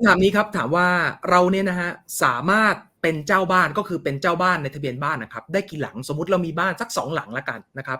ำถามนี้ครับถามว่าเราเนี่ยนะฮะสามารถเป็นเจ้าบ้านก็คือเป็นเจ้าบ้านในทะเบียนบ้านนะครับ ได้กี่หลังสมมุติเรามีบ้านสักสองหลังละกันนะครับ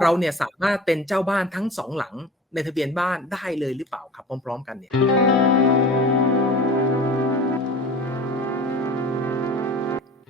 เราเนี่ยสามารถเป็นเจ้าบ้านทั้งสองหลังในทะเบียนบ้านได้เลยหรือเปล่าครับพร้อม ๆ กันเนี่ย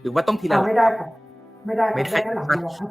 หรือว่าต้องทีละหอ่าลังไม่ได้ครับไม่ได้ครับไม่ได้ได้แค่หลังเดียวครับ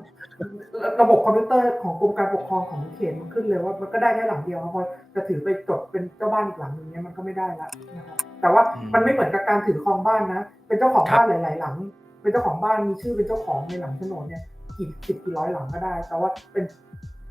ระบบคอมพิวเตอร์ของกรมการปกครองของเขตมันขึ้นเลยว่ามันก็ได้แค่หลังเดียวครับพอจะถือไปจดเป็นเจ้าบ้านอีกหลังหนึ่งเนี้ยมันก็ไม่ได้ละนะครับ แต่ว่ามันไม่เหมือนกับการถือครองบ้านนะ เป็นเจ้าของบ้านหลาย ๆ หลัง เป็นเจ้าของบ้านมีชื่อเป็นเจ้าของในหลังโฉนดเนี่ยกี่สิบกี่ร้อยหลังก็ได้ แต่ว่าเป็น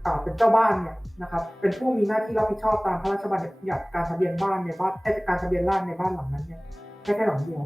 อ่าเป็นเจ้าบ้านเนี่ยนะครับเป็นผู้มีหน้าที่รับผิดชอบตามพระราชบัญญัติการทะเบียนบ้านในบ้านเอ้ยการทะเบียนราษฎร์ในบ้านหลังนั้นเนี่ยแค่แค่หลังเดียว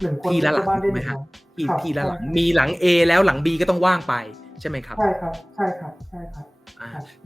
หนึ่งคนทีละหลังเป็นเจ้าบ้านได้ถูกหไหมนึ่งฮะหลังทีครับทีละหลังใช่มีหลัง A แล้วหลัง B ก็ต้องว่างไปใช่ไหมครับ ใช่ครับ ใช่ครับ ใช่ครับอ่าครับ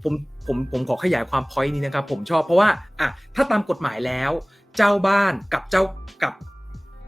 ผมผมผมขอขยายความพอยต์นี้นะครับ ผมชอบเพราะว่าอะถ้าตามกฎหมายแล้ว เจ้าบ้านกับเจ้ากับ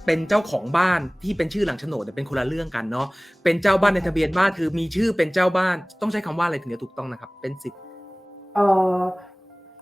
เป็นเจ้าของบ้านที่เป็นชื่อหลังโฉนดเนี่ยเป็นคนละเรื่องกันเนาะเป็นเจ้าบ้านในทะเบียนบ้านคือมีชื่อเป็นเจ้าบ้าน ต้องใช้คำว่าอะไรถึงจะถูกต้องนะครับ เป็นสิทธิเอ่อ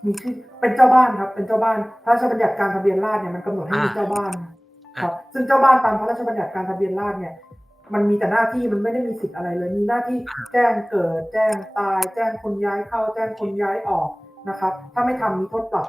มีชื่อเป็นเจ้าบ้านครับ เป็นเจ้าบ้านพระราชบัญญัติการทะเบียนราษฎร์เนี่ยมันกำหนดให้มีเจ้าบ้านครับซึ่งเจ้าบ้านตามพระราชบัญญัติการทะเบียนราษฎร์เนี่ย มันมีแต่หน้าที่มันไม่ได้มีสิทธิ์อะไรเลย มีหน้าที่แจ้งเกิด แจ้งตาย แจ้งคนย้ายเข้า แจ้งคนย้ายออกนะครับ ถ้าไม่ทำมีโทษปรับ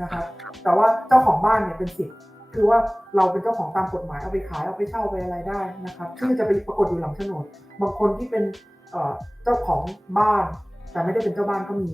นะครับ แต่ว่าเจ้าของบ้านเนี่ยเป็นสิทธิ์ คือว่าเราเป็นเจ้าของตามกฎหมายเอาไปขายเอาไปเช่าไปอะไรได้นะครับชื่อจะไปปรากฏอยู่หลังโฉนดบางคนที่เป็นเอ่อเจ้าของบ้าน แต่ไม่ได้เป็นเจ้าบ้านก็มี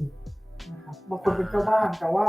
นะครับบางคนเป็นเจ้าบ้านแต่ว่า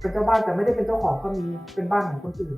เป็นเจ้าบ้านแต่ไม่ได้เป็นเจ้าของก็มีเป็นบ้านของคนอื่น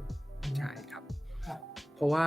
ใช่ครับครับ เพราะว่า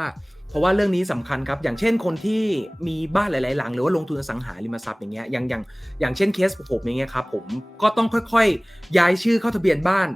เพราะว่าเรื่องนี้สำคัญครับ อย่างเช่นคนที่มีบ้านหลาย ๆ หลัง หรือว่าลงทุนอสังหาริมทรัพย์อย่างเงี้ยอย่างอย่างอย่างเช่นเคสผมอย่างเงี้ยครับผมก็ต้องค่อย ๆ ย้ายชื่อเข้าทะเบียนบ้าน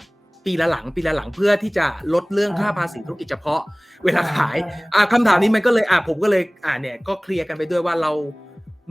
ปีละหลังปีละหลังเพื่อที่จะลดเรื่องค่าภาษีธุรกิจเฉพาะ เวลาขายอ่าคำถามนี้มันก็เลยอ่าผมก็เลยอ่าเนี่ยก็เคลียร์กันไปด้วยว่าเรา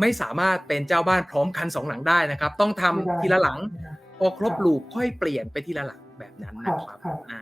ไม่สามารถเป็นเจ้าบ้านพร้อมกันสองหลังได้นะครับ ต้องทำไม่ได้ทีละหลังไม่ได้พอครบลูปค่อยเปลี่ยนไปทีละหลังแบบนั้นนะคครัรับบครับอ่า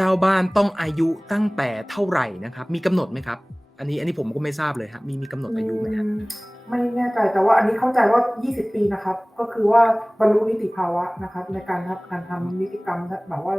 เจ้าบ้านต้องอายุตั้งแต่เท่าไหร่นะครับ มีกำหนดไหมครับ อันนี้อันนี้ผมก็ไม่ทราบเลยครับมีมีกำหนดอายุไหมครับอืมไม่แน่ใจแต่ว่าอันนี้เข้าใจว่า 20 ปีนะครับ ก็คือว่าบรรลุนิติภาวะนะครับ ในการทำการทำนิติกรรมแบบว่า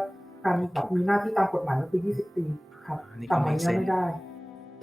การแบบมีหน้าที่ตามกฎหมายก็คือ 20 ปีครับอันนี้ก็ต่ำกว่า make นี้ sense ไม่ได้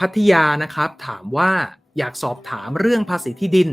พัทยานะครับ ถามว่าอยากสอบถามเรื่องภาษีที่ดิน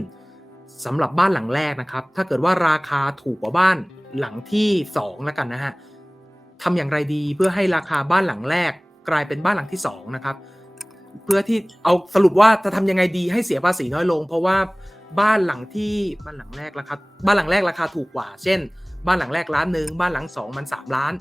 สำหรับบ้านหลังแรกนะครับ ถ้าเกิดว่าราคาถูกกว่าบ้านหลังที่สองแล้วกันนะฮะ ทำอย่างไรดีเพื่อให้ราคาบ้านหลังแรก กลายเป็นบ้านหลังที่สองนะครับเพื่อที่เอาสรุปว่าจะทำยังไงดีให้เสียภาษีน้อยลง เพราะว่าบ้านหลังที่บ้านหลังแรกราคาบ้านหลังแรกราคาถูกกว่า เช่น บ้านหลังแรกล้านหนึ่งบ้านหลังสองมันสามล้าน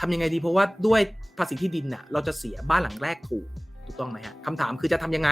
ทำยังไงดีเพราะว่าด้วยภาษีที่ดินน่ะเราจะเสียบ้านหลังแรกถูกถูกต้องไหมฮะคำถามคือจะทำยังไง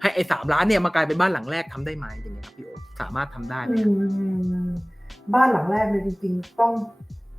ให้ไอ้สามล้านเนี่ยมากลายเป็นบ้านหลังแรกทำได้ไหมอย่างเงี้ยครับพี่โอสามารถทำได้ไหมอืครับมบ้านหลังแรกเนี่ยจริงๆ ต้อง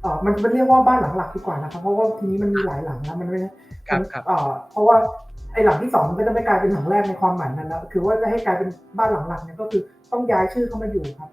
เออมันมันเรียกว่าบ้านหลังหลักดีกว่านะครับ เพราะว่าทีนี้มันมีหลายหลังแล้วมันไม่ครับครับเอ่อเพราะว่าไอ้หลังที่สองมันก็จะไม่กลายเป็นหลังแรกในความหมายนั้นแล้วคือว่าจะให้กลายเป็นบ้านหลังหลักเนี่ยก็คือต้องย้ายชื่อเข้ามาอยู่ครับ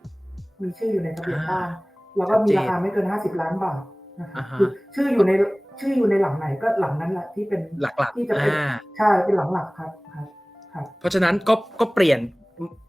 มีชื่ออยู่ในทะเบียนบ้าน แล้วก็มีราคาไม่เกินห้าสิบล้านบาทนะครับอ่าฮะคือชื่ออยู่ในชื่ออยู่ในหลังไหนก็หลังนั้นแหละที่เป็นหลักที่จะๆเป็นอ่าใช่เป็นหลังหลักครับครับครับ เพราะฉะนั้นก็ก็เปลี่ยน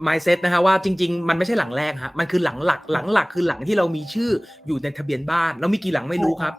mindset นะฮะว่าจริง ๆ มันไม่ใช่หลังแรกฮะมันคือหลังหลักหลังหลักคือหลังที่เรามีชื่ออยู่ในทะเบียนบ้าน เรามีกี่หลังไม่รู้ครับ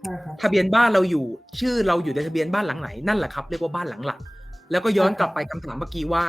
ใช่ครับทะเบียนบ้านเราอยู่ ชื่อเราอยู่ในทะเบียนบ้านหลังไหนนั่นแหละครับ เรียกว่าบ้านหลังหลัก แล้วก็ย้อนกลับไปคำถามเมื่อกี้ว่า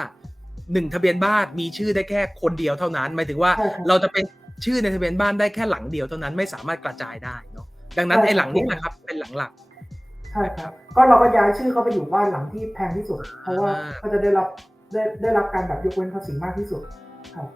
หนึ่งทะเบียนบ้านมีชื่อได้แค่คนเดียวเท่านั้นหมายถึงว่าใช่ครับเราจะเป็นชื่อในทะเบียนบ้านได้แค่หลังเดียวเท่านั้นไม่สามารถกระจายได้เนาะดังนั้นใช่ไอ้หลังนี้ครับนะครับ เป็นหลังหลักใช่ครับ ก็เราก็ย้ายชื่อเขาไปอยู่บ้านหลังที่แพงที่สุด เพราะว่าอ่าก็จะได้รับ ได้ได้รับการแบบยกเว้นภาษีมากที่สุดครับ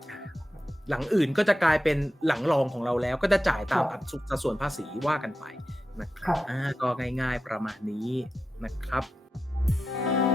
หลังอื่นก็จะกลายเป็นหลังรองของเราแล้วก็จะจ่ายตามครับอัตราสัดส่วนภาษีว่ากันไปนะครับครับอ่าก็ง่าย ๆประมาณนี้นะครับ